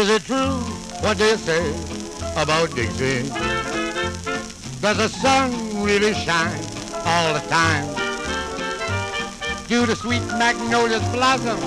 what they say about Dixie? Does the sun really shine all the time? Do the sweet magnolias blossom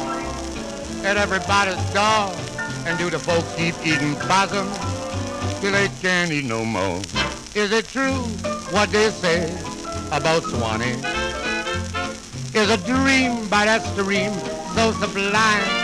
at everybody's door? And do the folks keep eating possum till they can't eat no more? Is it true what they say about Swanee? Is a dream by that stream so sublime?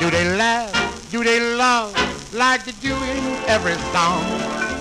Do they laugh? Do they love like they do in every song?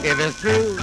If it's true,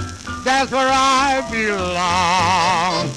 that's where I belong.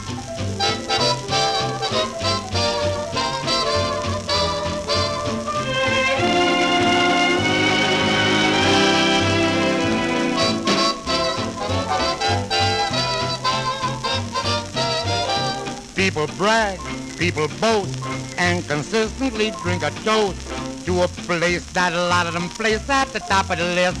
People brag, people boast, and consistently drink a toast to a place that a lot of them place at the top of the list.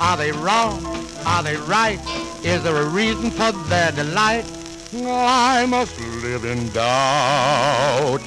Are they wrong? Are they right? Is there a reason for their delight? I must live in doubt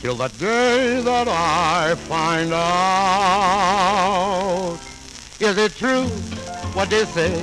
till the day that I find out. Is it true what they say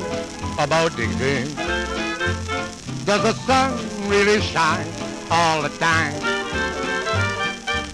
about Dixie? Does the sun really shine all the time?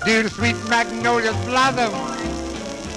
Do the sweet magnolias blossom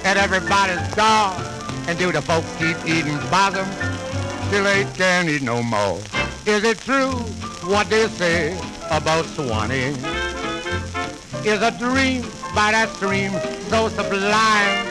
at everybody's door? And do the folks keep eating bottom till they can't eat no more? Is it true what they say about Swanee? Is a dream by that stream so sublime?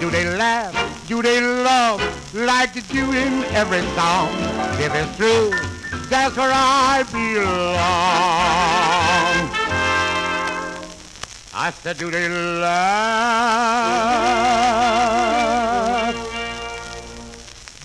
Do they laugh? Do they love like they do in every song? If it's true, that's where I belong. I said, do they laugh?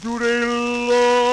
Do they love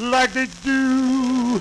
like they do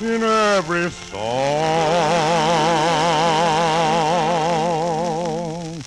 in every song?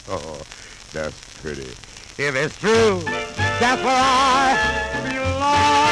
Oh, that's pretty. If it's true, that's where I belong.